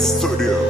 Studio.